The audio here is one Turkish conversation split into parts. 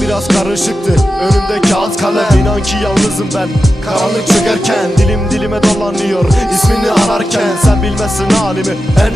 biraz karışıktı. Önümde kağıt kalem. İnan ki yalnızım ben. Karanlık çökerken dilim dilime dolanıyor. İsmini ararken sen bilmezsin halimi. En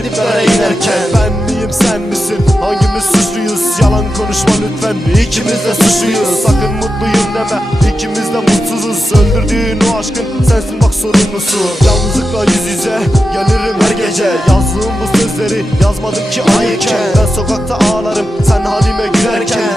inerken. Ben miyim sen misin? Hangimiz suçluyuz? Yalan konuşma lütfen. İkimiz de suçluyuz. Sakın mutluyum deme. İkimiz de mutsuzuz. Öldürdüğün o aşkın sensin bak sorumlusu. Yalnızlıkla yüz yüze gelirim her gece. Yazdığım bu sözleri yazmadım ki ayıken Ben sokakta ağlarım sen halime gülerken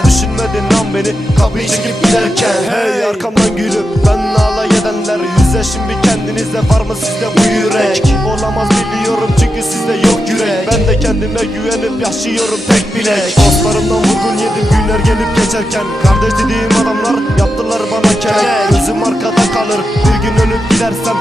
Lan beni kapıyı çekip giderken Hey arkamdan gülüp ben alay edenler Yüzleşin bir kendinizle var mı sizde bu yürek? Olamaz biliyorum çünkü sizde yok yürek. Ben de kendime güvenip yaşıyorum tek bilek. Dostlarımdan vurgun yedim günler gelip geçerken. Kardeş dediğim adamlar yaptılar bana kelek Gözüm arkada kalır bir gün ölüp gidersem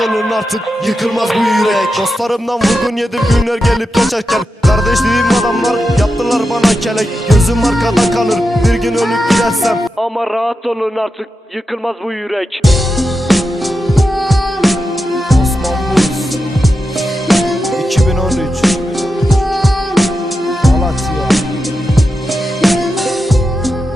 Olun artık yıkılmaz bu yürek. Dostlarımdan vurgun yedim günler gelip geçerken. Kardeş dediğim adamlar yaptılar bana kelek. Gözüm arkada kalır bir gün ölüp gidersem. Ama rahat olun artık yıkılmaz bu yürek